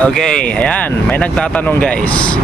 Okay, ayan. May nagtatanong guys.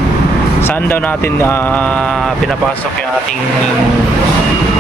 Saan daw natin ah, pinapasok yung ating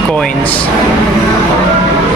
coins?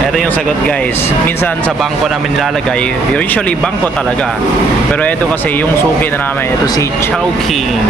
Ito yung sagot guys. Minsan sa bangko namin nilalagay. Usually bangko talaga. Pero ito kasi yung suki na namin. Ito si Chowking.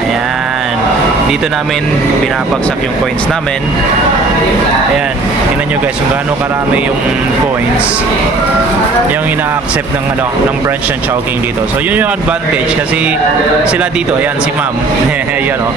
Ayan. Dito namin pinapagsak yung coins namin. Ayan. Tingnan nyo guys kung gaano karami yung coins yung ina-accept ng ano ng branch ng Chowking dito. So yun yung advantage kasi sila dito, ayan si Ma'am. Ayan oh.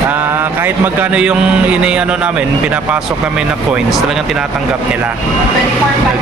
Ah, kahit magkano yung ini ano namin, pinapasok namin na coins, talagang tinatanggap nila.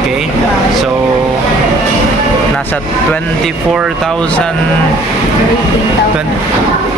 Okay? So nasa 24,000 20, oh,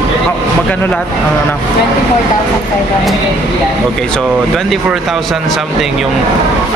magkano lahat? Ano na? 24,500. Okay, so 24,000 something yung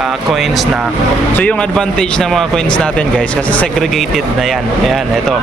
ah, coins na. So yung advantage ng mga coins natin guys kasi segregated na yan. Ayan, ito.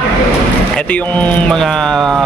Ito yung mga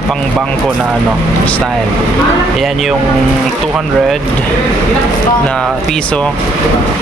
pangbangko na ano, style. Ayan yung 200 na piso.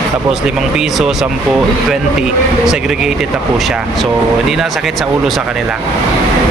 Tapos 5 piso, 10, 20. Segregated na po siya. So hindi na sakit sa ulo sa kanila.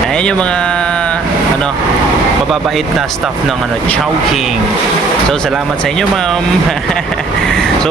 Ayan yung mga ano, mababait na staff ng ano, Chowking. So salamat sa inyo, ma'am. so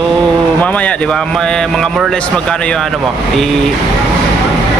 mamaya, 'di ba, may mga more or less magkano yung ano mo? I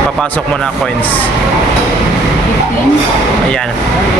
papasok mo na coins. Ayan.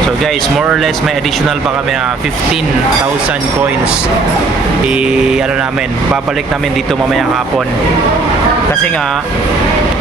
So guys, more or less may additional pa kami na 15,000 coins. I ano namin, babalik namin dito mamayang hapon. Kasi nga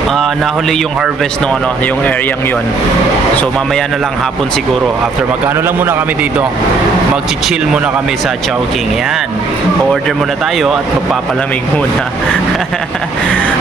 ah, nahuli yung harvest ng ano, yung areang yon. So mamaya na lang hapon siguro. After magano lang muna kami dito. Mag-chill muna kami sa Chowking. Yan. Order muna tayo at magpapalamig muna.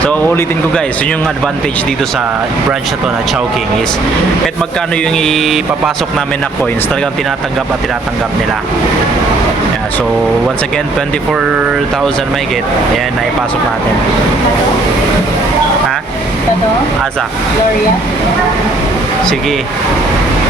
so ulitin ko guys, yun yung advantage dito sa branch na to na Chowking is kahit magkano yung ipapasok namin na coins, talagang tinatanggap at tinatanggap nila. Yeah, so once again, 24,000 may get. Ayan, naipasok natin. Asa? Gloria? Sige.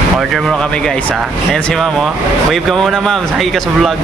Order mo na kami guys ha. Ayan si ma'am oh. Wave ka muna ma'am. Sahi ka sa vlog.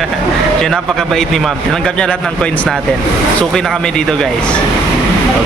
Siya napakabait ni ma'am. Tinanggap niya lahat ng coins natin. Suki na kami dito guys.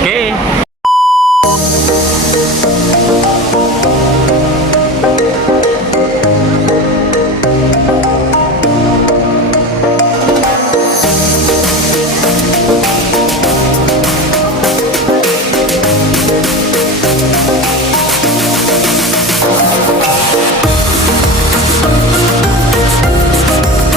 Okay.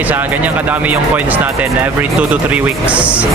Guys ha, ganyan kadami yung coins natin every 2 to 3 weeks.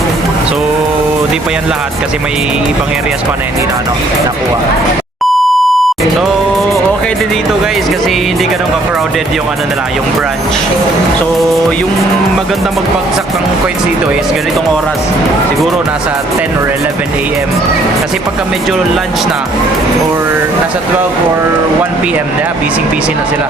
So di pa yan lahat kasi may ibang areas pa na hindi na ano, nakuha. So okay din dito guys kasi hindi ganun ka-crowded yung ano nila, yung branch. So yung maganda magpagsak ng coins dito is ganitong oras. Siguro nasa 10 or 11 AM. Kasi pagka medyo lunch na or nasa 12 or 1 PM na, busy busy na sila.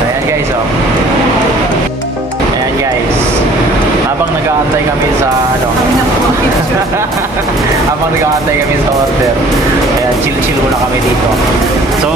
Ayan guys oh. Guys. Habang nag-aantay kami sa ano, habang nag-aantay kami sa order. Ayan, chill-chill muna kami dito. So,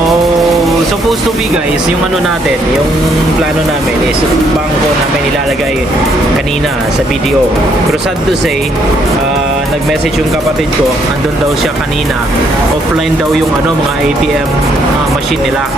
supposed to be guys, yung ano natin, yung plano namin is bangko namin ilalagay kanina sa video. Pero sad to say, ah, nag-message yung kapatid ko, andun daw siya kanina. Offline daw yung ano, mga ATM ah, machine nila.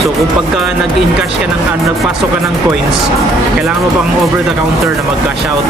So kung pagka nag-encash ka ng uh, nagpasok ka ng coins, kailangan mo bang over the counter na mag-cash out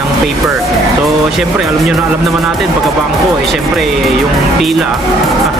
ng paper. So syempre alam niyo na alam naman natin pagka bangko eh syempre yung pila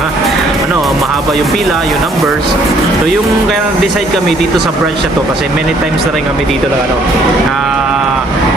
ano mahaba yung pila, yung numbers. So yung kaya decide kami dito sa branch na to kasi many times na rin kami dito na ano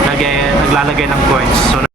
nag naglalagay ng coins. So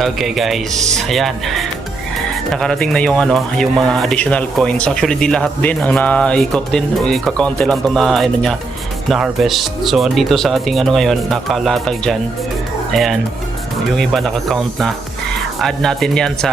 Okay guys, ayan. Nakarating na yung ano, yung mga additional coins. Actually di lahat din ang naikot din. Ikakaunti lang to na ano niya na harvest. So andito sa ating ano ngayon, nakalatag diyan. Ayan, yung iba naka-count na. Add natin 'yan sa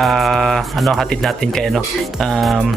ano hatid natin kay ano um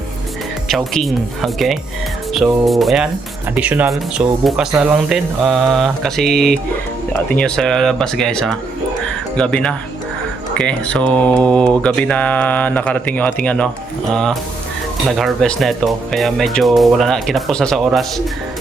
Chowking, okay? So, ayan, additional. So, bukas na lang din. ah, kasi, atin nyo sa labas guys ha. Gabi na. Okay, so gabi na nakarating yung ating ano, ah, nag-harvest na ito. Kaya medyo wala na, kinapos na sa oras.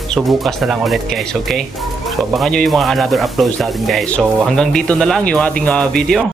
So bukas na lang ulit guys, okay? So abangan nyo yung mga another uploads natin guys. So hanggang dito na lang yung ating ah, video.